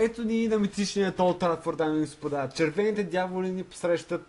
ето ни на митичния Тол Тратфорд, дами и господа. Червените дяволи ни посрещат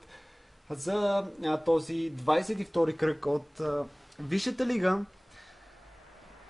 за а, този 22 кръг от а, Висшата лига.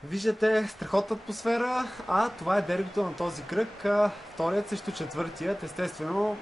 Виждате страхотна атмосфера, а това е дербито на този кръг. А, вторият срещу четвъртият. Естествено,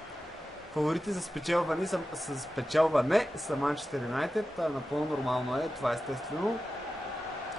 фаворити за спечелване са, са спечелване са Манчестър Юнайтед. Напълно нормално е, това естествено.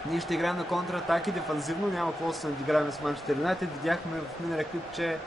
Ние ще играем на контратаки дефанзивно, няма какво да се надиграем с Манчестър Юнайтед. Видяхме в миналия клип, че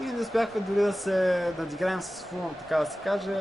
и не успяхме дори да се надиграем с Фулъм, така да се каже.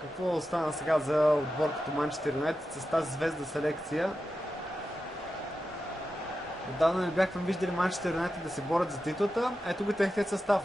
Какво остана сега за отбор като Манчестър Юнайтед с тази звезда селекция? Отдавна не бяхме виждали Манчестър Юнайтед да се борят за титлата. Ето го техният състав.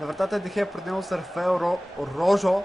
На вратата е Дехе пред него с Рафаел Ро... Рожо,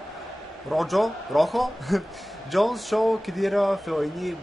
Роджо, Рохо, Джонс, Шоу, Кедира, Фелайни,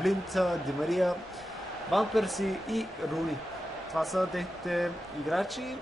Блинт, Димария, Ван Перси и Руни. Това са техните играчи.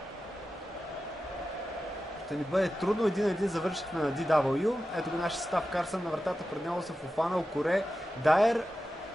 Ще ни бъде трудно. Един един завършихме на DW. Ето го нашия състав Карсън на вратата пред него са Фофана, Коре, Дайер,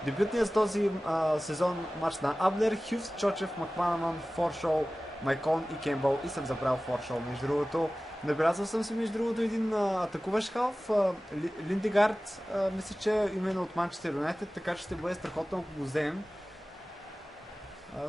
Дебютният с този а, сезон матч на Аблер, Хювс, Чочев, Макманаман, Форшоу, Майкон и Кембъл и съм забрал Форшоу. Между другото, набелязал съм си между другото един а, атакуващ халф. А, Линдегард, а, мисля, че именно от Манчестър Юнайтед, така че ще бъде страхотно, ако го вземем.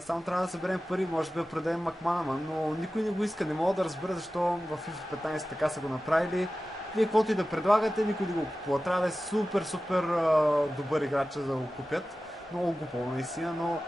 Само трябва да съберем пари, може би да продадем Макманаман, но никой не го иска. Не мога да разбера защо в FIFA 15 така са го направили. Вие каквото и да предлагате, никой да го купува. Трябва да е супер, супер а, добър играч за да го купят. Много глупо, наистина, но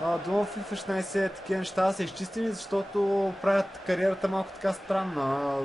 до FIFA 16 такива неща са изчистени, защото правят кариерата малко така странна.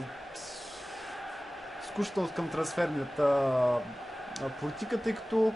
Скучно към трансферната политика, тъй като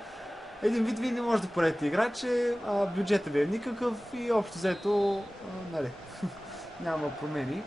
един вид вие не може да поредите играчи, а бюджета ви е никакъв и общо взето, нали, няма промени.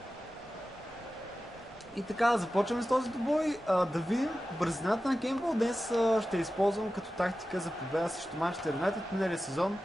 И така, започваме с този добой. А, да видим бързината на Кембъл. Днес а, ще използвам като тактика за победа срещу Манчестър Юнайтед миналия сезон.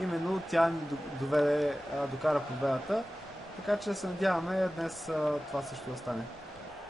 Именно тя ни доведе, докара победата. Така че се надяваме днес това също да стане.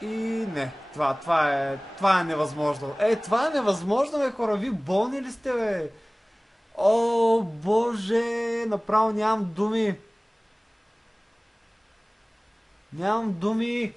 И не, това, това, е, това е невъзможно. Е, това е невъзможно, бе, хора. Ви болни ли сте, бе? О, боже, направо нямам думи. Нямам думи.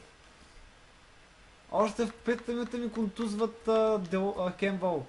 Още в петата минута ми контузват а, Дел, а, Кембъл.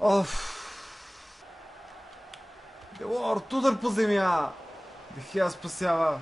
Оф. Делорд, удар по земя. Дехия спасява.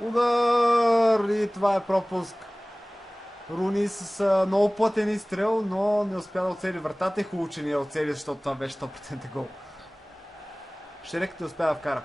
Удар! И това е пропуск. Руни с много платен изстрел, но не успя да оцели вратата и хубаво, че не я оцели, защото това беше 100% гол. Шерек не успя да вкара.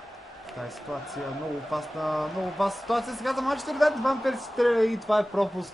Тази ситуация е много опасна, много опасна ситуация. Сега за Манчестър Юнайтед Ван Перси стреля и това е пропуск.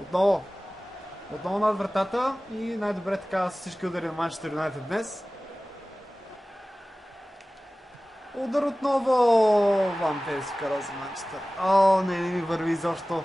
Отново. Отново над вратата и най-добре така с всички удари на Манчестър Юнайтед днес. Удар отново! Ван Перси кара за Манчестър. О, не, не ми върви изобщо.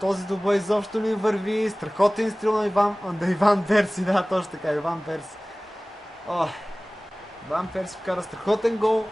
Този добой изобщо не върви. Страхотен стрел на Иван, на Иван Перси. Да, точно така, Иван Перси. О, Иван Перси вкара страхотен гол.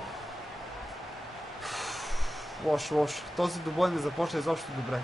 Лош, лош. Този добой не започна изобщо добре.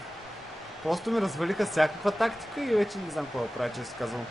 Просто ми развалиха всякаква тактика и вече не знам какво да правя, често казвам.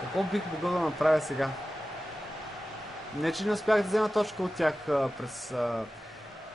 Какво бих могъл да направя сега? Не, че не успях да взема точка от тях през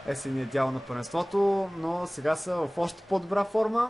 есения дял на първенството, но сега са в още по-добра форма.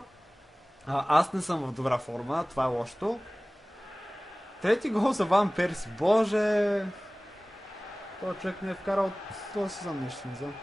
А, аз не съм в добра форма, това е лошото. Трети гол за Ван Перси. Боже! Той човек не е вкарал този сезон нещо, не знам.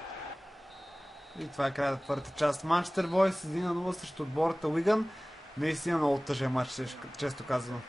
И това е края на първата част. Манчестър Бой с 1 на 0 срещу отбората Уиган. Наистина много тъжен матч, често казано.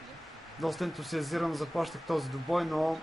Доста ентусиазирано започнах този добой, но...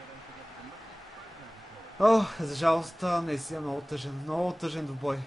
О, за жалост, наистина много тъжен, много тъжен добой.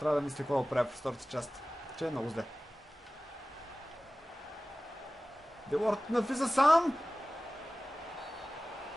Трябва да мисля какво да правя в втората част. Че е много зле. Делорд навлиза сам!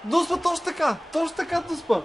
Дуспа точно така! Точно така дуспа!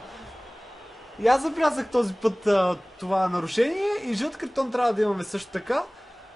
И аз забелязах този път а, това нарушение и жълт картон трябва да имаме също така.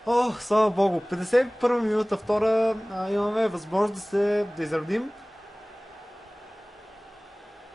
О, слава богу, 51 минута, втора а, имаме възможност да се да изравним.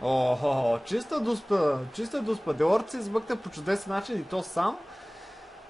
О, чиста дуспа, чиста дуспа. Делорд се измъкна по чудесен начин и то сам.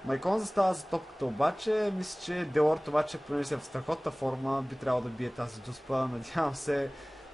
Майкон застава за топката обаче. Мисля, че Делорд обаче, понеже е в страхотна форма, би трябвало да бие тази дуспа. Надявам се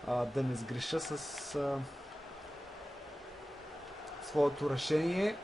а, да не сгреша с а, своето решение.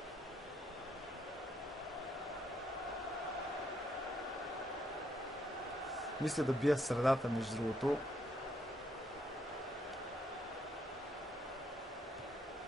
Мисля да бия средата, между другото.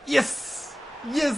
Yes! Yes!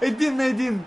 Един на един!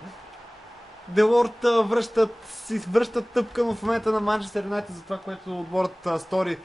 Делорт връщат, си връщат тъпкано в момента на Манчестър Юнайтед за това, което отборът стори.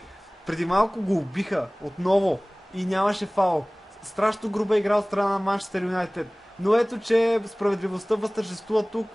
Преди малко го убиха отново и нямаше фал. Страшно груба игра от страна на Манчестър Юнайтед. Но ето, че справедливостта възтържествува тук.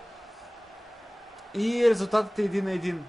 И резултатът е един на един.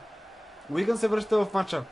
Уигън се връща в матча.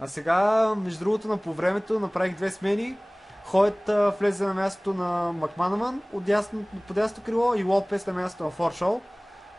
А сега, между другото, на по времето направих две смени. Хоят влезе на мястото на Макманаман дясно, по дясното крило и Лопес на мястото на Форшоу.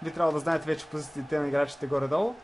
Би трябвало да знаете вече позициите на играчите горе-долу.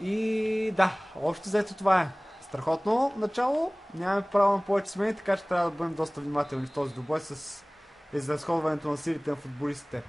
И да, общо взето това е. Страхотно начало. Нямаме право на повече смени, така че трябва да бъдем доста внимателни в този добой с изразходването на силите на футболистите.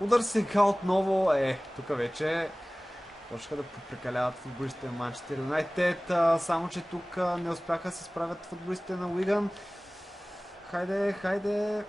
Удар сега отново. Е, тук вече почнаха да попрекаляват футболистите на Манчестър Юнайтед. Само, че тук не успяха да се справят футболистите на Уиган. Хайде, хайде.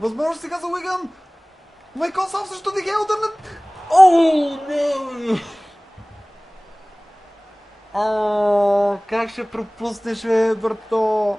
Възможно сега за Уиган! Майкон сам също Дегея ударна... Оу, не! О, как ще пропуснеш, бе, брато?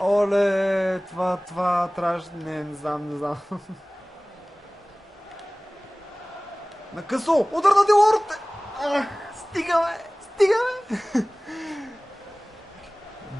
Оле, това, това трябваше... Не, не знам, не знам. На късо! Удар на Делорт! Стига, бе! Стига,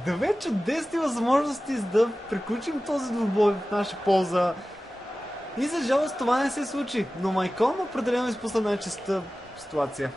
бе! Две чудесни възможности да приключим този двубой в наша полза. И за жалост това не се случи, но Майкон определено изпусна най-честа ситуация.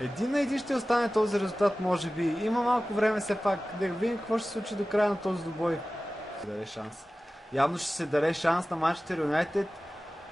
Един на един ще остане този резултат, може би. Има малко време все пак. Да видим какво ще се случи до края на този добой. Ще даде шанс. Явно ще се даде шанс на Манчестър Юнайтед.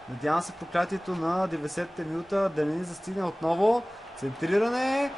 Надявам се проклятието на 90-та минута да не ни застигне отново. Центриране.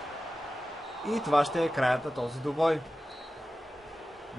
И това ще е краят на този добой.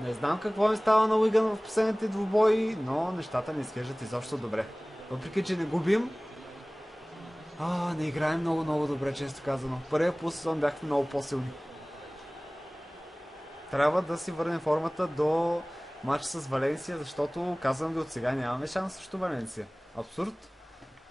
Не знам какво ми става на Уиган в последните двубои, но нещата не изглеждат изобщо добре. Въпреки, че не губим, а, не играем много, много добре, често казано. Първия полусезон бяхме много по-силни. Трябва да си върнем формата до матча с Валенсия, защото казвам ви от сега нямаме шанс срещу Валенсия. Абсурд.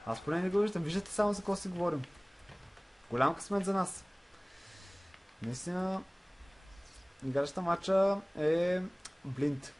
Аз поне не го виждам. Виждате само за какво си говорим. Голям късмет за нас. Наистина, играчата матча е Блинт.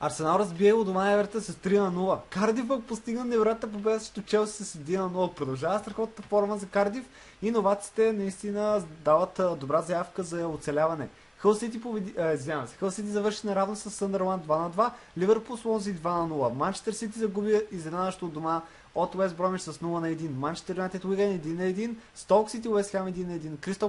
Арсенал разбие у дома Еверта с 3 на 0. Кардив пък постигна невероятна победа срещу Челси с 1 на 0. Продължава страхотната форма за Кардив и новаците наистина дават добра заявка за оцеляване. Хъл Сити победи... извинявам се. Хъл Сити завърши наравно с Съндърланд 2 на 2. Ливърпул с Лонзи 2 на 0. Манчестър Сити загуби изненадващо от дома от Уест Бромиш с 0 на 1. Манчестър Юнайтед Уиган 1 на 1. Столк Сити Уест Хам 1 на 1. Кристал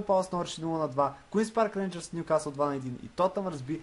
Палас Норвич 0 на 2. Куинс Парк Рейнджърс Ньюкасъл 2 на 1. И Тотъм разби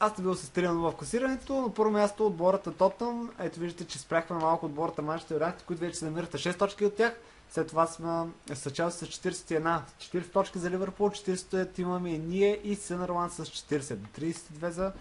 аз бил се стрина в класирането. На първо място отбората Тотъм. Ето виждате, че спряхме малко отбората Манчестър Юнайтед, които вече се намират 6 точки от тях. След това сме съчали с 41. 40 точки за Ливърпул, 40 имаме и ние и Сънърланд с 40. 32 за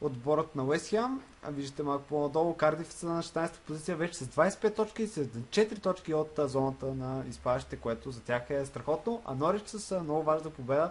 отборът на Уестхем. Виждате малко по-надолу, Кардиф са на 16 позиция вече с 25 точки и с 4 точки от зоната на изпадащите, което за тях е страхотно. А Норич с много важна победа.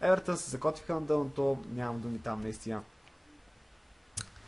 Евертън се закотиха на дъното, нямам думи там наистина.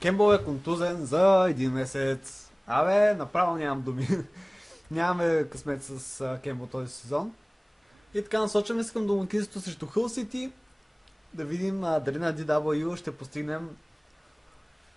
Кембъл е контузен за един месец. Абе, направо нямам думи. Нямаме късмет с Кембъл този сезон. И така насочваме се към домакинството срещу Хъл Сити. Да видим а, дали на DW ще постигнем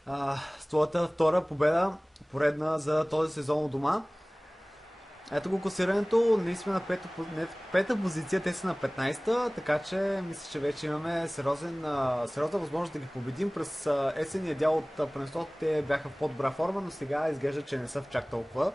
а, своята втора победа, поредна за този сезон от дома. Ето го класирането, ние сме на пета, не, пета позиция, те са на 15-та, така че мисля, че вече имаме сериозен, сериозна възможност да ги победим. През есения дял от пренестото те бяха в по-добра форма, но сега изглежда, че не са в чак толкова.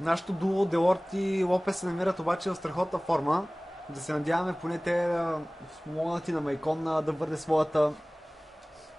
Нашото дуо Делорт и Лопес се намират обаче в страхотна форма. Да се надяваме поне те да помогнат и на Майкон да върне своята,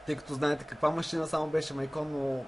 тъй като знаете каква машина само беше Майкон, но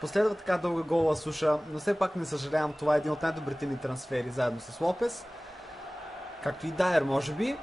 Последва така дълга гола суша, но все пак не съжалявам, това е един от най-добрите ни трансфери заедно с Лопес. Както и Дайер, може би.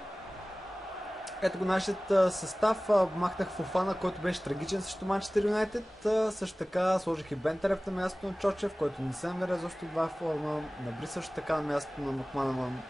Ето го нашият състав. Махнах Фофана, който беше трагичен срещу Манчестър Юнайтед. Също така сложих и Бентерев на мястото на Чочев, който не се намеря защо два форма. Набри също така на мястото на Макманаман.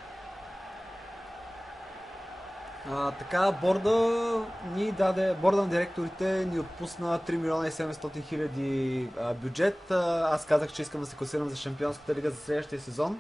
А, така, борда ни даде, борда на директорите ни отпусна 3 милиона и 700 хиляди бюджет. Аз казах, че искам да се класирам за Шампионската лига за следващия сезон.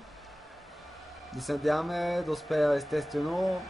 Да се надяваме да успея естествено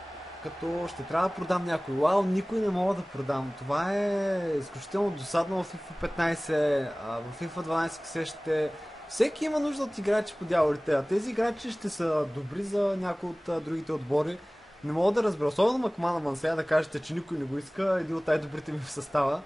като ще трябва да продам някой. Вау, никой не мога да продам. Това е изключително досадно в FIFA 15, а в FIFA 12 се ще... Всеки има нужда от играчи по дяволите, а тези играчи ще са добри за някои от другите отбори. Не мога да разбера, особено Макмана сега да кажете, че никой не го иска, един от най-добрите ми в състава.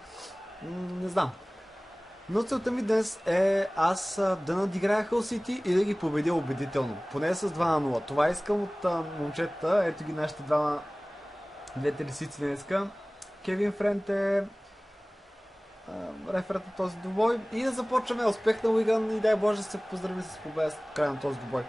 не знам. Но целта ми днес е аз да надиграя Хъл Сити и да ги победя убедително. Поне с 2 на 0. Това искам от момчета. Ето ги нашите двама двете лисици днеска. Кевин Френт е реферът на този двубой. И да започваме успех на Уиган и дай Боже да се поздрави с победа в края на този двубой.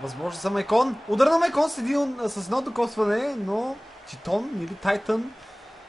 Възможно за Майкон. Удар на Майкон с, един, с едно докосване, но Титон или Тайтън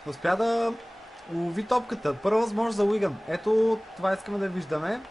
успя да лови топката. Първа възможност за Уиган. Ето това искаме да виждаме.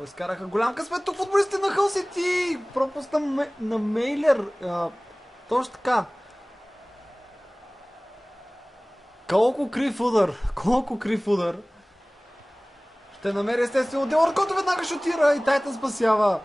О, изкараха голям късмет тук футболистите на Хъл Сити. На, Мейлер. А, точно така. Колко крив удар. Колко крив удар. Ще намери естествено Делор, който веднага шутира и Тайтън спасява.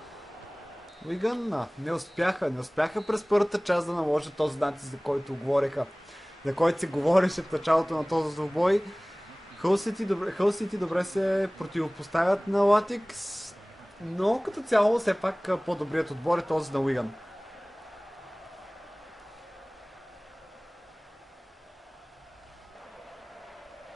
Уиган не успяха, не успяха през първата част да наложат този натиск, за който говореха, за който се говореше в началото на този двубой. Хъл Сити добре, добре се противопоставят на Латикс, но като цяло все пак по-добрият отбор е този на Уиган.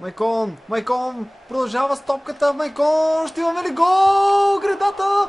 Майкон, Майкон, продължава стопката, Майкон, ще имаме ли гол? Гредата,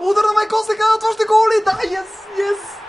удар на Майкон сега, това ще гол ли? Да, yes, yes!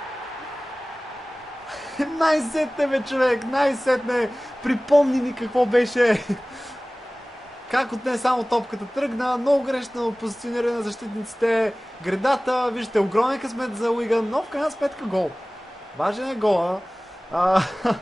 най-сетне, бе, човек, най-сетне. Припомни ни какво беше. Как отне само топката тръгна, много грешно позициониране на защитниците, гредата, виждате, огромен късмет за Уиган, но в крайна сметка гол. Важен е гола. А...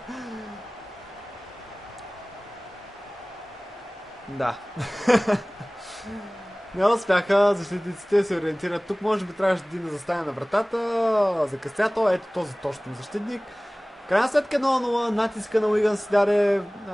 да. Не успяха защитниците се ориентират. Тук може би трябваше да да застане на вратата. Закъсня то. Ето този точно защитник. Крайна сметка 0-0, натиска на Уиган си даде а,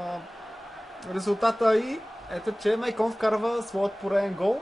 резултата и ето, че Майкон вкарва своят пореден гол.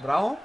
Браво!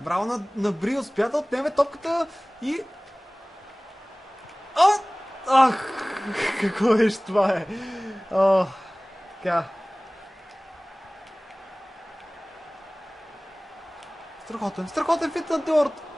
Браво на, на Бри, успя да отнеме топката и... О! Ах! Какво беше това е? О, така. Страхотен, страхотен фит на Деорт!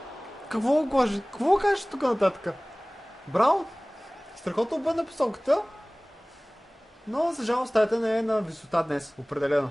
Какво кажеш? Какво кажеш тук нататък? Браво! Страхотно обърна посоката. Но, за жалост, стаята не е на висота днес, определено.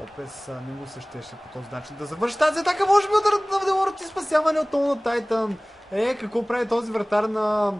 Лопес не му се щеше по този начин да завърши тази атака. Може би ударът на Делорът и спасяване отново на Тайтън. Е, какво прави този вратар на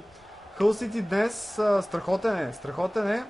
Хъл Сити днес? Страхотен е, страхотен е.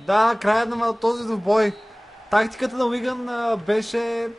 Да, краят на този двубой. Тактиката на Уиган беше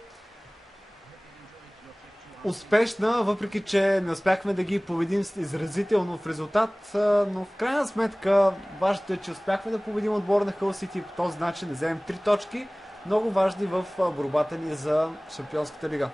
успешна, въпреки че не успяхме да ги победим изразително в резултат, но в крайна сметка важното е, че успяхме да победим отбора на Хъл Сити и по този начин да вземем три точки, много важни в борбата ни за Шампионската лига.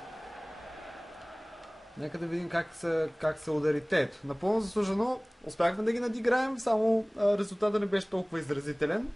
Нека да видим как се, как се ударите. Ето, напълно заслужено успяхме да ги надиграем, само резултатът не беше толкова изразителен.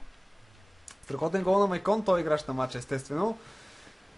Страхотен гол на Майкон, той играч на матча, естествено.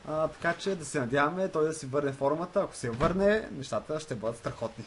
А, така че да се надяваме той да си върне формата. Ако се върне, нещата ще бъдат страхотни.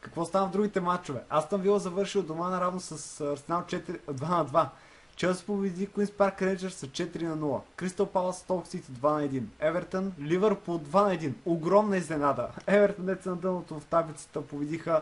Какво става в другите матчове? Астън Вила завършил дома наравно с Арсенал 4, 2 на 2. Челси победи Куинс Парк Рейнджърс с 4 на 0. Кристал Палас Сток Сити 2 на 1. Евертън Ливърпул 2 на 1. Огромна изненада. Евертън деца на дъното в таблицата победиха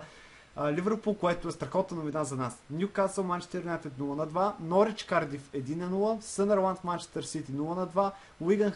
Ливърпул, което е страхотна новина за нас. Ньюкасъл, Манчестър Юнайтед 0 на 2, Норич Кардив 1 на 0, Сънърланд, Манчестър Сити 0 на 2, Уиган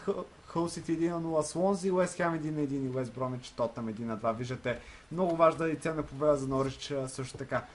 Хъл Сити 1 на 0, Слонзи, Уест Хем 1 на 1 и Уест Бромич Тотнам 1 на 2. Виждате, много важна и ценна победа за Норич също така.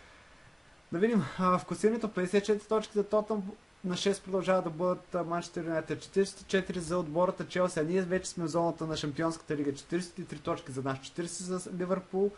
Да видим, в класирането 54 точки за Тотнам, на 6 продължава да бъдат Манчестър Юнайтед 44 за отбората Челси, а ние вече сме в зоната на Шампионската лига 43 точки за нас, 40 за Ливърпул,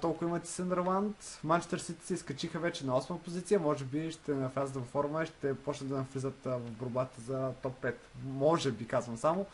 толкова имат и Съндърланд. Манчестър Сити се изкачиха вече на 8 позиция, може би ще навлязат в форма и ще почнат да навлизат в борбата за топ 5. Може би, казвам само.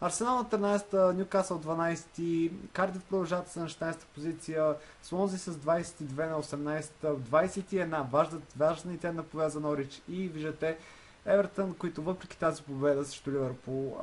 Арсенал на 13-та, Ньюкасъл 12-ти, Кардив продължават са на 16-та позиция, Слонзи с 22 на 18-та, 21, важна, важна и тя победа за Норич и виждате Евертън, които въпреки тази победа срещу Ливърпул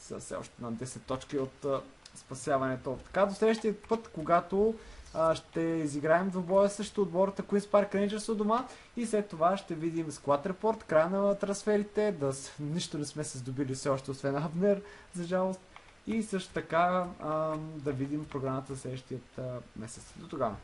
са все още на 10 точки от а, спасяването. Така до следващия път, когато а, ще изиграем двобоя срещу отбората Queen's Park Rangers от дома и след това ще видим склад репорт, края на трансферите, да нищо не сме се здобили все още, освен Абнер, за жалост. И също така а, да видим програмата за следващият месец. До тогава.